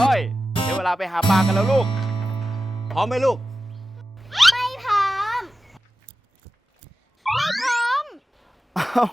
ก้อยเดี๋ยวเวลาไปหาปลากันแล้วลูก พร้อมไหมลูก ไม่พร้อม ไม่พร้อม อ้าว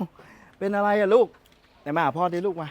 เป็นอะไรอะลูกไหนมาหาพ่อดิลูกมา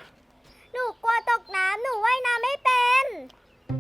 หนูกลัวตกน้ำ หนูว่ายน้ำไม่เป็น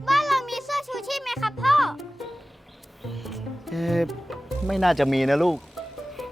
บ้านเรามีเสื้อชูชีพไหมครับพ่อ เอ๊ะไม่น่าจะมีนะลูก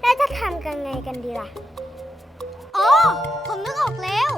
แล้วจะทำกันไงกันดีล่ะ อ๋อ ผมนึกออกแล้ว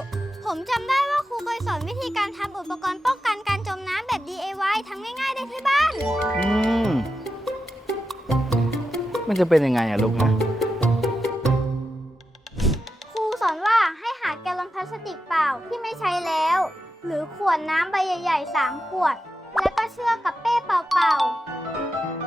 ผมจำได้ว่าค รูเคยสอนวิธีการทำอุปกรณ์ป้องกันการจมน้ำแบบ DIY ทำง่ายๆได้ที่บ้าน อืม มันจะเป็นยังไงอะลูกนะ ครูสอนว่าให้หาแกลลอนพลาสติกเปล่าที่ไม่ใช้แล้ว หรือขวดน้ำใบใหญ่ๆ 3 ขวด แล้วก็เชือกกับเป้เปล่าๆ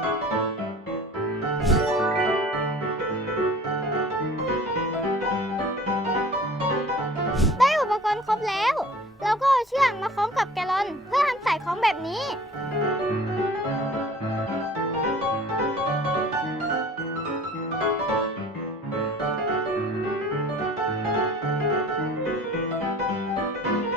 อทำสายคล้องแบบนี้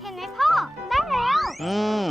เห็นไหมพ่อ ได้แล้ว อืม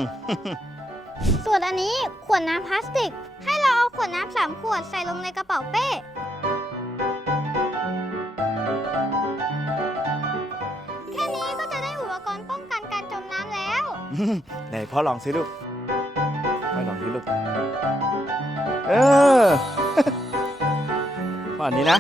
ส่วนอันนี้ขวดน้ำพลาสติก ให้เราเอาขวดน้ำสามขวดใส่ลงในกระเป๋าเป้ จะได้อุปกรณ์ป้องกันการจมน้ำแล้ว ไหนพ่อลองสิลูกพ่อลองสิลูก เออพ่ออันนี้นะ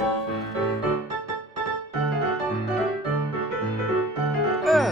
เออ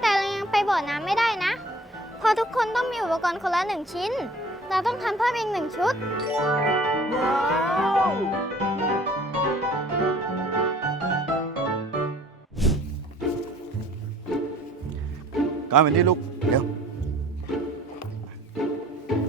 แต่เรายังไปบ่อน้ำไม่ได้นะ เพราะทุกคนต้องมีอุปกรณ์คนละหนึ่งชิ้น เราต้องทำเพิ่มอีกหนึ่งชุด ก้อยมานี่ลูก เดี๋ยว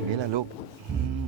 นี่แหละลูกอืม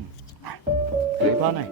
เฮ้ยพ่อหน่อย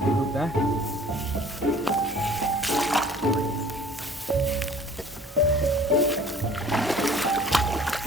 นี่ลูกนะ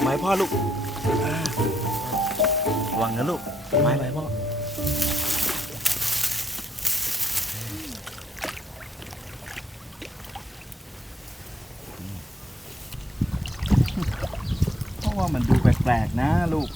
ไม้พ่อลูกอ่าระวังนะลูก ไม้ไม้พ่อ เพราะ ว่ามันดูแปลกๆนะลูก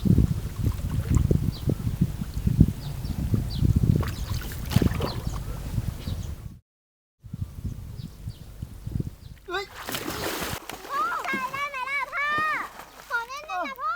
พ่อ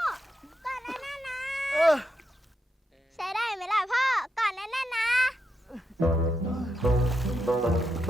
ใช้ได้ไหมล่ะพ่อขอแน่นๆนะพ่อก่อนแน่น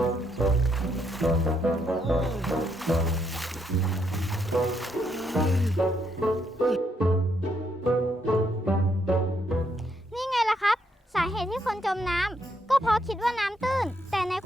ๆนะใช้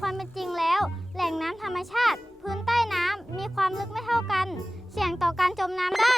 ความเป็นจริงแล้ว แหล่งน้ำธรรมชาติ พื้นใต้น้ำมีความลึกไม่เท่ากัน เสี่ยงต่อการจมน้ำได้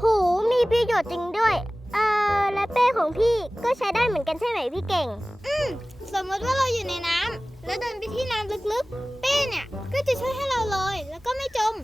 หูมีประโยชน์จริงด้วย เออและเป้ของพี่ก็ใช้ได้เหมือนกันใช่ไหมพี่เก่ง อืมสมมติว่าเราอยู่ในน้ำแล้วเดินไปที่น้ำลึกๆ เป้เนี่ยก็จะช่วยให้เราลอยแล้วก็ไม่จม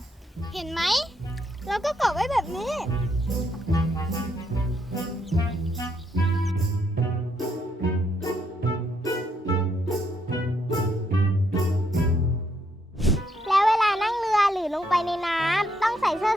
เห็นไหมแล้วก็เกาะไว้แบบนี้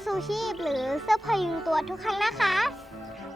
ชูชีพ หรือเสื้อพยุงตัวทุกครั้งนะคะ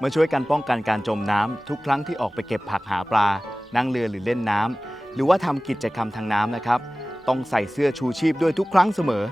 มาช่วยกันป้องกันการจมน้ำทุกครั้งที่ออกไปเก็บผักหาปลา นั่งเรือหรือเล่นน้ำหรือว่าทำกิจกรรมทางน้ำนะครับ ต้องใส่เสื้อชูชีพด้วยทุกครั้งเสมอ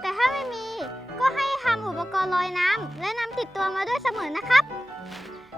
แต่ถ้าไม่มีก็ให้ทำอุปกรณ์ลอยน้ำและนำติดตัวมาด้วยเสมอนะครับ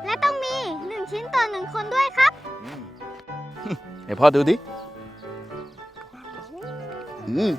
และต้องมี 1 ชิ้นต่อ 1 คนด้วยครับ เดี๋ยวพ่อดูดิอืม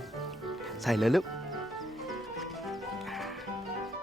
ใส่เลยลูก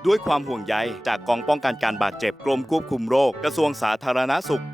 ด้วยความห่วงใยจากกองป้องกันการบาดเจ็บกรมควบคุมโรคกระทรวงสาธารณสุข